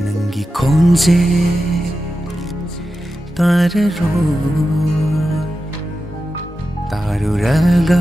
ನಂಗಿ ಕೊಂಜೆ ತಾರರೋ ತಾರುರಗ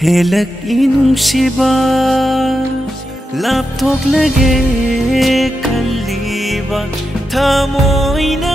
ಹೇಲಕ್ ಇನುಂಶಿಬ ಲಾಪ್ಥೋಕ್ಲಗೆ ಕಲ್ಲೀವ ಥಮೋಯ್ನ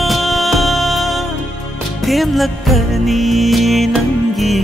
ಥೇಮ್ಲಕ್ಕನಿ ನಂಗೆ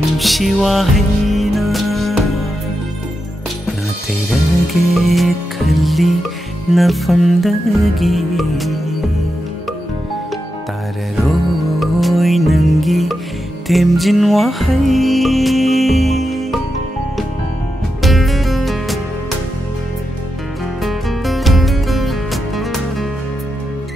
ನಿಮಿಷಿ ವಾಹೈ 태이르게 칼리 나fam다기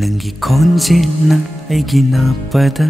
ꯅꯪꯒꯤ ꯈꯣꯟꯖꯦꯜꯅ ꯑꯩꯒꯤ ꯅꯥꯄꯗ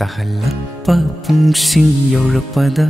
ꯇꯥꯍꯜꯂꯛꯄ ꯄꯨꯡꯁꯤꯡ ꯌꯧꯔꯛꯄꯗ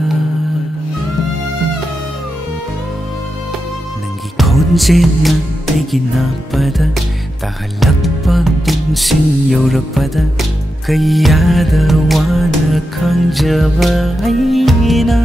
ꯅꯪꯒꯤ ꯈꯣꯟꯖꯦꯜꯅ ꯑꯩꯒꯤ ꯅꯥꯄꯗ ꯇꯥꯍꯜꯂꯛꯄ ꯄꯨꯡꯁꯤꯡ ꯌꯧꯔꯛꯄꯗ ꯀꯌꯥꯗ ꯋꯥꯅ ꯈꯪꯖꯕ ꯑꯩꯅ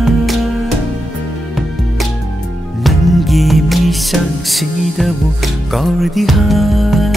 ꯅꯪꯒꯤ ꯃꯤꯁꯛꯁꯤꯗꯕꯨ ꯀꯧꯔꯗꯤ ꯍꯥꯏꯅ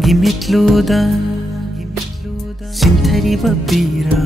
దాగి మెట్లో దాగి మెట్లో సింధరి వీరా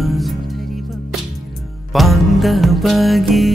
పాంగ బాగి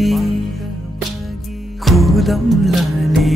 కూదం లానే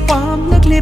پاملے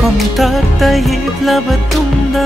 منفلب تم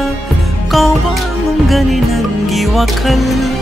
گھنی نمگل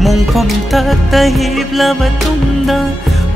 mong mongpom ta ta hibla hoa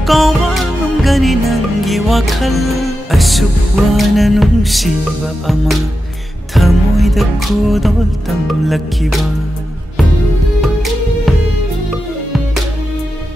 kawanum gani nangi wakhal asukwana nung siva ama thamoi da kodol tam lakhiba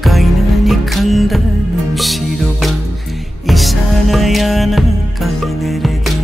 kainani khanda nung siroba isana yana kainerege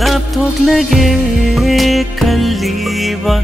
laptop li kalliba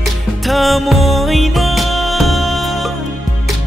tha moina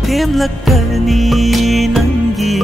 thêm lạc cả ni nắng gì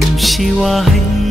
nằm shiwa hay